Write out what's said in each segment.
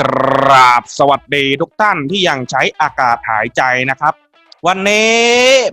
กราบสวัสดีทุกท่านที่ยังใช้อากาศหายใจนะครับ วันนี้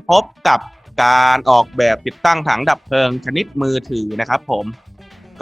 พบกับการออกแบบติดตั้งถังดับเพลิงชนิดมือถือนะครับผม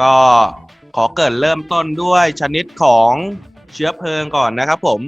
ก็ขอเกรินเริ่มต้นด้วยชนิดของเชื้อเพลิงก่อนนะครับผม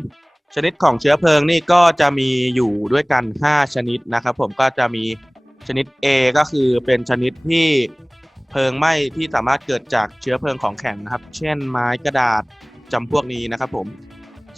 ชนิดของเชื้อเพลิงนี่ก็จะมีอยู่ด้วยกัน 5 ชนิดนะครับ ผมก็จะมีชนิด A ก็คือเป็นชนิดที่เพลิงไหม้ที่สามารถเกิดจากเชื้อเพลิงของแข็งนะครับ เช่นไม้กระดาษ จำพวกนี้นะครับผม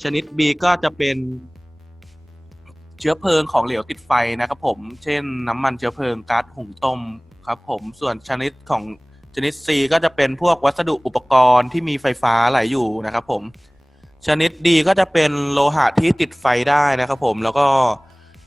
ชนิด B ก็จะเป็นเชื้อเพลิงของเหลวติดไฟนะครับผม เช่นน้ำมันเชื้อเพลิงก๊าซหุงต้มครับผม ส่วนชนิดของชนิด C ก็จะเป็นพวกวัสดุอุปกรณ์ที่มีไฟฟ้าไหลอยู่นะครับผม ชนิด D ก็จะเป็นโลหะที่ติดไฟได้นะครับผม แล้วก็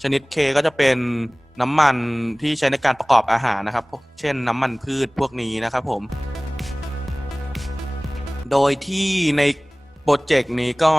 ชนิด K ก็จะเป็นน้ำมันที่ใช้ในการประกอบอาหารนะครับ เช่นน้ำมันพืชพวกนี้นะครับผม โดยที่ใน โปรเจกต์นี้ก็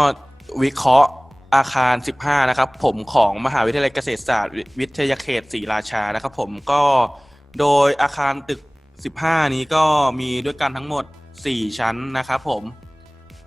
วิเคราะห์อาคาร 15 นะครับ ผมของมหาวิทยาลัยเกษตรศาสตร์ วิทยาเขตศรีราชานะครับผมก็โดยอาคารตึก 15 นี้ก็มีด้วยกันทั้งหมด 4 ชั้นนะครับผม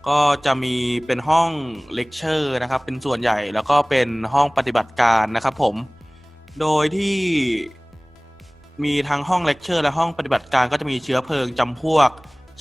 ก็จะมีเป็นห้องเลคเชอร์นะครับ เป็นส่วนใหญ่แล้วก็เป็นห้องปฏิบัติการนะครับผม โดยที่มีทั้งห้องเลคเชอร์และห้องปฏิบัติการก็จะมีเชื้อเพลิงจำพวก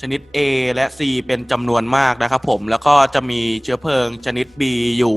ชนิด A และ C เป็นจำนวนมากนะครับผมแล้วก็จะมีเชื้อเพลิงชนิด B อยู่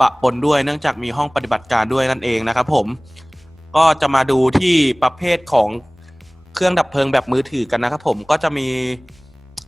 ปะปนด้วยเนื่องจากมีห้องปฏิบัติการด้วยนั่นเองนะครับผมก็จะมาดูที่ประเภทของเครื่องดับเพลิงแบบมือถือกันนะครับผมก็จะมี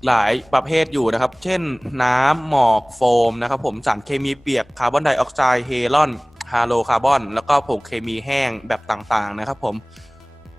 หลายประเภทอยู่นะครับ เช่นน้ำหมอกโฟมนะครับผมสารเคมีเปียกคาร์บอนไดออกไซด์เฮลอนฮาโลคาร์บอนแล้วก็ผงเคมีแห้งแบบต่างๆนะครับผม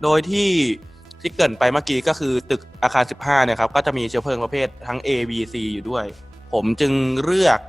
โดยที่ ที่เกินไปเมื่อกี้ก็คือตึกอาคาร 15เนี่ยครับก็จะมีเชื้อเพลิงประเภททั้ง A B C อยู่ด้วย ผมจึงเลือก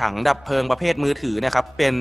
ถังดับเพลิงประเภทมือถือเนะครับ เป็น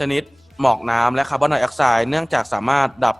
ชนิดหมอกน้ำและคาร์บอนไดออกไซด์เนื่องจากสามารถดับ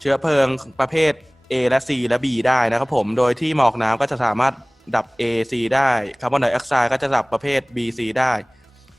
เชื้อเพลิงประเภท A และ C และ B ได้นะครับผมโดยที่หมอกน้ำก็จะสามารถดับ A C ได้คาร์บอนไดออกไซด์ก็จะดับประเภท B C ได้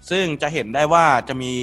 ซึ่งจะเห็นได้ว่าจะมี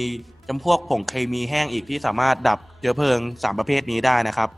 จำพวกผงเคมีแห้งอีกที่สามารถดับเชื้อเพลิง 3 ประเภทนี้ได้นะครับ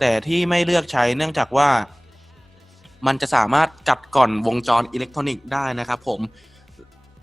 แต่ที่ไม่เลือกใช้เนื่องจากว่ามันจะสามารถกัดก่อนวงจรอิเล็กทรอนิกส์ได้นะครับผม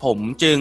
ผมจึง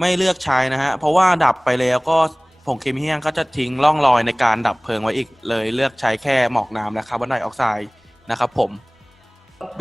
ไม่เลือกใช้นะฮะ เพราะว่าดับไปแล้วก็ผงเคมีแห้งก็จะทิ้งร่องรอยในการดับเพลิงไว้อีกเลยเลือกใช้แค่หมอกน้ำและคาร์บอนไดออกไซด์นะครับผม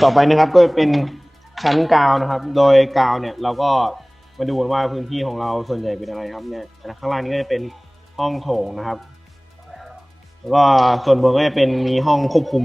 ต่อไปนะครับก็เป็นชั้นกาวนะครับ โดยกาวเนี่ยเราก็มาดูว่าพื้นที่ของเราส่วนใหญ่เป็นอะไรครับเนี่ยข้างล่างนี้ก็จะเป็นห้องโถงนะครับ แล้วก็ส่วนบนก็จะเป็นมีห้องควบคุม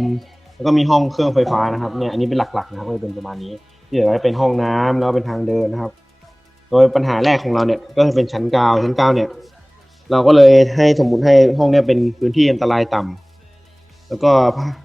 แล้วก็มีห้องเครื่องไฟฟ้านะครับเนี่ยอันนี้เป็นหลักๆนะครับก็จะเป็นประมาณนี้ ที่เหลือก็จะเป็นห้องน้ำแล้วก็เป็นทางเดินนะครับ โดยปัญหาแรกของเราเนี่ยก็จะเป็นชั้นกาวชั้นกาวเนี่ย เราก็เลยให้สมมุติให้ห้องเนี่ยเป็นพื้นที่อันตรายต่ำแล้วก็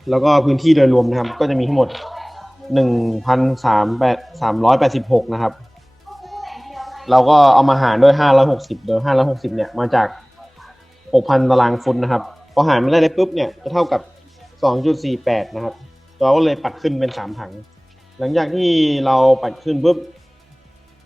แล้วก็พื้นที่โดยรวมนะครับ ก็จะมีทั้งหมดหนึ่งพันสามแปดสามร้อยแปดสิบหกนะครับ เราก็เอามาหารด้วยห้าร้อยหกสิบโดยห้าร้อยหกสิบเนี่ยมาจากหกพันตารางฟุตนะครับ พอหารมาได้เลยปุ๊บเนี่ยจะเท่ากับสองจุดสี่แปดนะครับ เราก็เลยปัดขึ้นเป็นสามถัง หลังจากที่เราปัดขึ้นปุ๊บ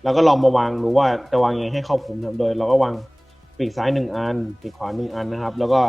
เราก็ลองมาวางดูว่าจะวางยังไงให้ครอบคลุมครับโดย เราก็วางปีกซ้ายหนึ่งอัน ปีกขวาหนึ่งอันนะครับ แล้วก็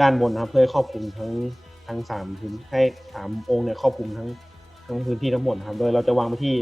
ด้านบนนะครับ เพื่อครอบคลุมทั้งทั้งสามพื้นให้สามองค์เนี่ยครอบคลุมทั้งทั้งพื้นที่ทั้งหมดครับ โดยเราจะวางไปที่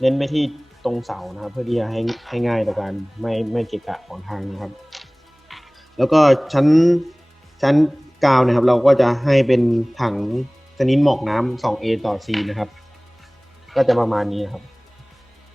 เน้นไปที่ตรงเสานะครับ เพื่อที่จะให้ให้ง่ายต่อการไม่ไม่เกะกะของทางนะครับ แล้วก็ชั้น ชั้นกาวนะครับ เราก็จะให้เป็นถังชนิดหมอกน้ำ 2A ต่อ C นะครับ ก็จะประมาณนี้นะครับ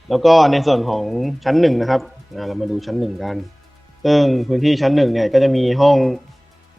แล้วก็ในส่วนของชั้นหนึ่งนะครับเรามาดูชั้นหนึ่งกัน ซึ่งพื้นที่ชั้นหนึ่งเนี่ยก็จะมีห้อง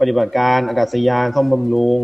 ปฏิบัติการอากาศยานซ่อมบำรุง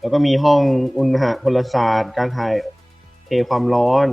แล้วก็มีห้องอุณหพลศาสตร์ การถ่ายเทความร้อน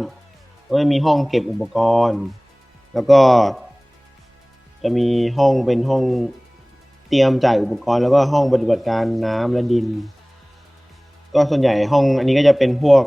แล้วก็มีห้องเก็บอุปกรณ์ แล้วก็จะมีห้องเป็นห้อง เตรียมจ่ายอุปกรณ์แล้วก็ห้องปฏิบัติการน้ำและดิน ก็ส่วนใหญ่ห้องอันนี้ก็จะเป็นพวก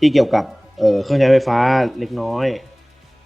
ที่เกี่ยวกับเเครื่องใช้ไฟฟ้าเล็กน้อย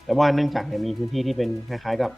แต่ว่าเนื่องจากเนี่ยมีพื้นที่ที่เป็นคล้ายๆกับ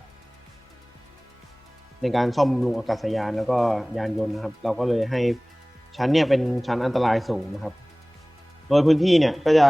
ในการซ่อมบำรุงอากาศยานแล้วก็ยานยนต์นะครับ เราก็เลยให้ชั้นเนี่ยเป็นชั้นอันตรายสูงนะครับ โดยพื้นที่เนี่ยก็จะ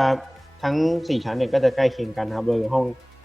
ทั้งสี่ชั้นเนี่ยก็จะใกล้เคียงกันนะครับ โดยห้อง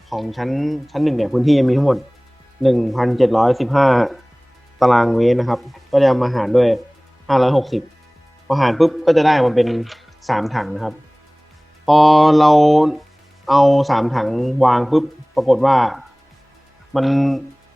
ของชั้นชั้นหนึ่งเนี่ยพื้นที่จะมีทั้งหมด หนึ่งพันเจ็ดร้อยสิบห้าตารางเมตรนะครับ ก็จะมาหารด้วยห้าร้อยหกสิบพอหารปุ๊บก็จะได้มันเป็นสามถังนะครับ พอเราเอาสามถังวางปุ๊บปรากฏว่ามัน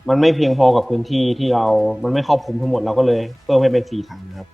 มันไม่เพียงพอกับพื้นที่ที่เรา มันไม่ครอบคลุมทั้งหมดเราก็เลยเพิ่มให้เป็นสี่ถังนะครับ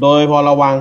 โดยพอเราวาง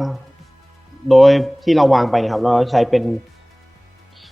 โดยที่เราวางไปนะครับ เราใช้เป็น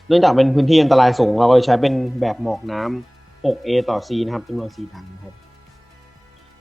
เนื่องจากเป็นพื้นที่อันตรายสูง เราก็เลยใช้เป็นแบบหมอกน้ำ 6A ต่อ C นะครับจำนวน 4 ถังนะครับ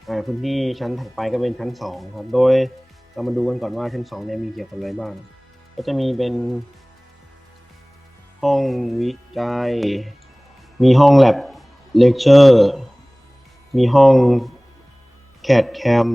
อ่าพื้นที่ชั้นถัดไปก็เป็นชั้น 2 ครับ โดยเรามาดูกันก่อนว่าชั้น 2 เนี่ยมีเกี่ยวกับอะไรบ้าง ก็จะมีเป็นห้องวิจัย มีห้องแลบเลคเชอร์ มีห้อง CAD CAM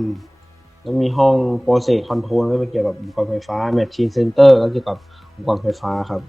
แล้วมีห้อง Process Control ก็เป็นเกี่ยวกับอุปกรณ์ไฟฟ้า Machine Center ก็เกี่ยวกับอุปกรณ์ไฟฟ้าครับ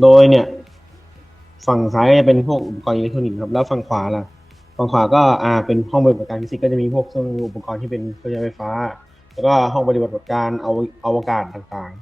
โดยเนี่ย ฝั่งซ้ายจะเป็นพวกอุปกรณ์อิเล็กทรอนิกส์ครับแล้วฝั่งขวาล่ะฝั่งขวาก็อ่าเป็นห้องปฏิบัติการฟิสิกส์ก็จะมีพวกเครื่องอุปกรณ์ที่เป็นเครื่องใช้ไฟฟ้า แล้วก็ห้องปฏิบัติการเอาอวกาศต่าง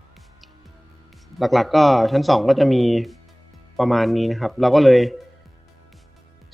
ๆ หลักๆก็ชั้นสองก็จะมีประมาณนี้นะครับ เราก็เลย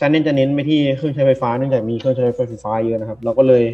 ชั้นเน้นจะเน้นไปที่เครื่องใช้ไฟฟ้าเนื่องจากมีเครื่องใช้ไฟฟ้าเยอะนะครับ เราก็เลย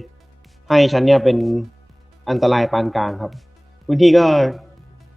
ให้ชั้นเนี้ยเป็นอันตรายปานกลางครับ พื้นที่ก็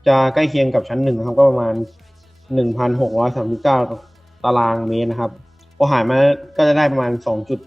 จะใกล้เคียงกับชั้นหนึ่งครับก็ประมาณ หนึ่งพันหกร้อยสามสิบเก้าตารางเมตรนะครับพอหารมาก็จะได้ประมาณสองจุด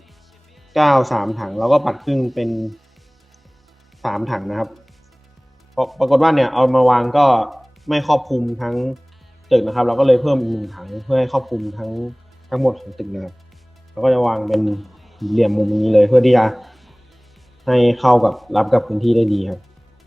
เก้าสามถังเราก็ปัดครึ่งเป็นสามถังนะครับปรปรากฏว่าเนี่ยเอามาวางก็ไม่ครอบคลุมทั้งตึกนะครับ เราก็เลยเพิ่มอีกหนึ่งถังเพื่อให้ครอบคลุมทั้งทั้งหมดของตึกนะครับเราก็จะวางเป็นเหลี่ยมมุมนี้เลยเพื่อที่จะให้เข้ากับรับกับพื้นที่ได้ดีครับ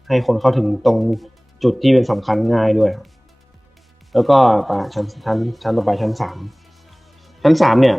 ให้คนเข้าถึงตรงจุดที่เป็นสำคัญง่ายด้วยครับ แล้วก็ไปชั้นชั้นชั้นต่อไปชั้นสามชั้นสามเนี่ย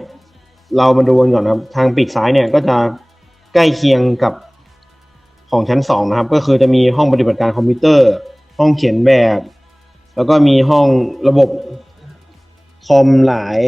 เรามาดูกันก่อนนะครับ ทางปีกซ้ายเนี่ยก็จะใกล้เคียงกับของชั้นสองนะครับ ก็คือจะมีห้องปฏิบัติการคอมพิวเตอร์ ห้องเขียนแบบ แล้วก็มีห้องระบบคอมหลาย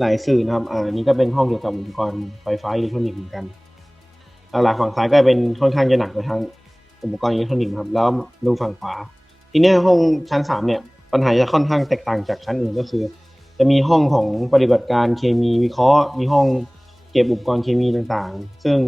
หลายสื่อนะครับ อ่านี่ก็เป็นห้องเกี่ยวกับอุปกรณ์ไฟฟ้าอิเล็กทรอนิกส์เหมือนกันหลักฝั่งซ้ายก็เป็นค่อนข้างจะหนักไปทางอุปกรณ์อิเล็กทรอนิกส์ครับ แล้วดูฝั่งขวา ทีนี้ห้องชั้นสามเนี่ย ปัญหาจะค่อนข้างแตกต่างจากชั้นอื่นก็คือ จะมีห้องของปฏิบัติการเคมีวิเคราะห์ มีห้องเก็บอุปกรณ์เคมีต่างๆ ซึ่ง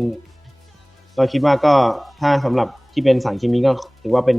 เราคิดว่าก็ถ้าสำหรับที่เป็นสารเคมีก็ถือว่าเป็น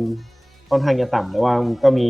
ค่อนข้างจะต่ำแต่ว่าก็มี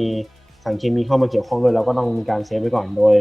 สารเคมีเข้ามาเกี่ยวข้องด้วยเราก็ต้องมีการเซฟไว้ก่อนโดย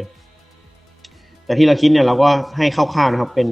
แต่ที่เราคิดเนี่ยเราก็ให้คร่าวๆนะครับเป็น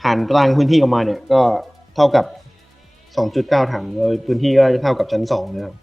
ผ่านตารางพื้นที่ออกมาเนี่ยก็เท่ากับ 2.9 ถังโดยพื้นที่ก็จะเท่ากับชั้น2นะครับ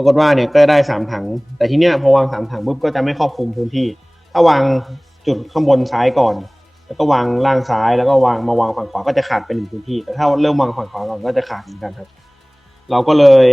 ปรากฏว่าเนี่ยก็ได้สามถัง แต่ทีเนี้ยพอวางสามถังปุ๊บก็จะไม่ครอบคลุมพื้นที่ ถ้าวางจุดข้างบนซ้ายก่อน แล้วก็วางล่างซ้ายแล้วก็วางมาวางฝั่งขวาก็จะขาดเป็นหนึ่งพื้นที่ แต่ถ้าเริ่มวางฝั่งขวาก่อนก็จะขาดเหมือนกันครับ เราก็เลย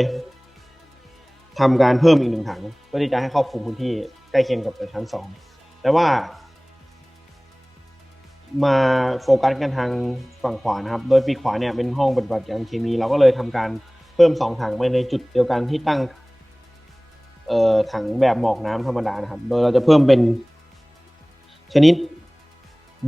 ทำการเพิ่มอีกหนึ่งถังเพื่อที่จะให้ครอบคลุมพื้นที่ใกล้เคียงกับชั้นสองแต่ว่า มาโฟกัสกันทางฝั่งขวานะครับ โดยปีกขวาเนี่ยเป็นห้องปฏิบัติการเคมี เราก็เลยทำการเพิ่มสองถังไปในจุดเดียวกันที่ตั้ง อ่อถังแบบหมอกน้ำธรรมดานะครับ โดยเราจะเพิ่มเป็นชนิด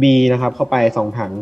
B นะครับ เข้าไปสองถัง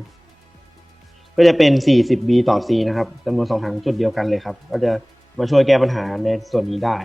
ก็จะเป็น 40B ต่อ C นะครับจำนวนสองถังจุดเดียวกันเลยครับ ก็จะมาช่วยแก้ปัญหาในส่วนนี้ได้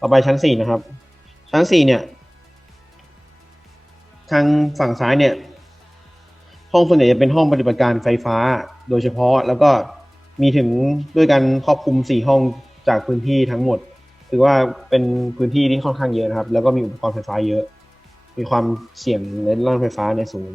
ต่อไปชั้น 4 นะครับ ชั้น 4 เนี่ย ทางฝั่งซ้ายเนี่ย ห้องส่วนใหญ่จะเป็นห้องปฏิบัติการไฟฟ้า โดยเฉพาะแล้วก็มีถึงด้วยกันครอบคลุม 4 ห้องจากพื้นที่ทั้งหมด ถือว่าเป็นพื้นที่ที่ค่อนข้างเยอะนะครับ แล้วก็มีอุปกรณ์ไฟฟ้าเยอะ มีความเสี่ยงในเรื่องไฟฟ้าในสูง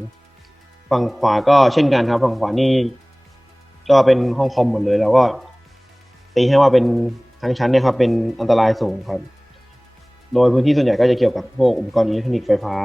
ฝั่งขวาก็เช่นกันครับ ฝั่งขวานี่ก็เป็นห้องคอมหมดเลย แล้วก็ ตีให้ว่าเป็นทั้งชั้นเนี่ยครับ เป็นอันตรายสูงครับ โดยพื้นที่ส่วนใหญ่ก็จะเกี่ยวกับพวกอุปกรณ์อิเล็กทรอนิกส์ไฟฟ้า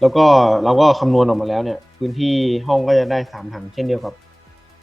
แล้วก็เราก็คำนวณออกมาแล้วเนี่ย พื้นที่ห้องก็จะได้สามถังเช่นเดียวกับ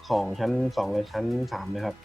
ของชั้นสองและชั้นสามนะครับ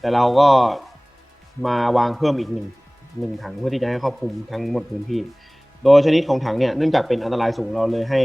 แต่เราก็ มาวางเพิ่มอีกหนึ่งหนึ่งถังเพื่อที่จะให้ครอบคลุมทั้งหมดพื้นที่ โดยชนิดของถังเนี่ยเนื่องจากเป็นอันตรายสูงเราเลยให้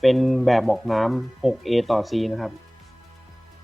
เป็นแบบหมอกน้ำ 6A ต่อ C นะครับ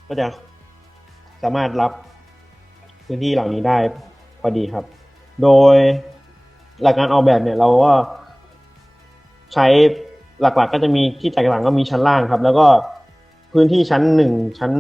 ก็จะสามารถรับพื้นที่เหล่านี้ได้พอดีครับ โดยหลักการออกแบบเนี่ยเราก็ใช้หลักๆก็จะมีที่แตกต่างก็มีชั้นล่างครับ แล้วก็พื้นที่ชั้นหนึ่งชั้น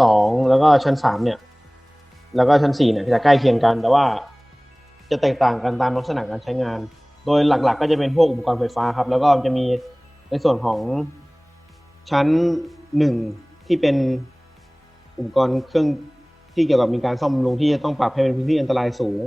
สองแล้วก็ชั้นสามเนี่ย แล้วก็ชั้นสี่เนี่ยจะใกล้เคียงกัน แต่ว่าจะแตกต่างกันตามลักษณะการใช้งาน โดยหลักๆ ก็จะเป็นพวกอุปกรณ์ไฟฟ้าครับ แล้วก็จะมีในส่วนของชั้นหนึ่งที่เป็นอุปกรณ์เครื่องที่เกี่ยวกับมีการซ่อมบำรุงที่จะต้องปรับให้เป็นพื้นที่อันตรายสูง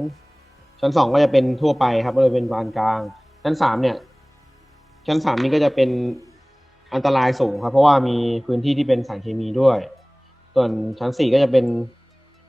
ชั้นสองก็จะเป็นทั่วไปครับก็เลยเป็นปานกลาง ชั้นสามเนี่ย ชั้นสามนี่ก็จะเป็นอันตรายสูงครับ เพราะว่ามีพื้นที่ที่เป็นสารเคมีด้วย ส่วนชั้นสี่ก็จะเป็น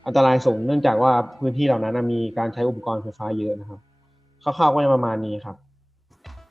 อันตรายสูงเนื่องจากว่าพื้นที่เหล่านั้นมีการใช้อุปกรณ์ไฟฟ้าเยอะนะครับคร่าวๆก็จะประมาณนี้ครับ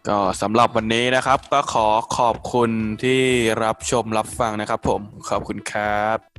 ก็สำหรับวันนี้นะครับ ก็ขอขอบคุณที่รับชมรับฟังนะครับ ผมขอบคุณครับ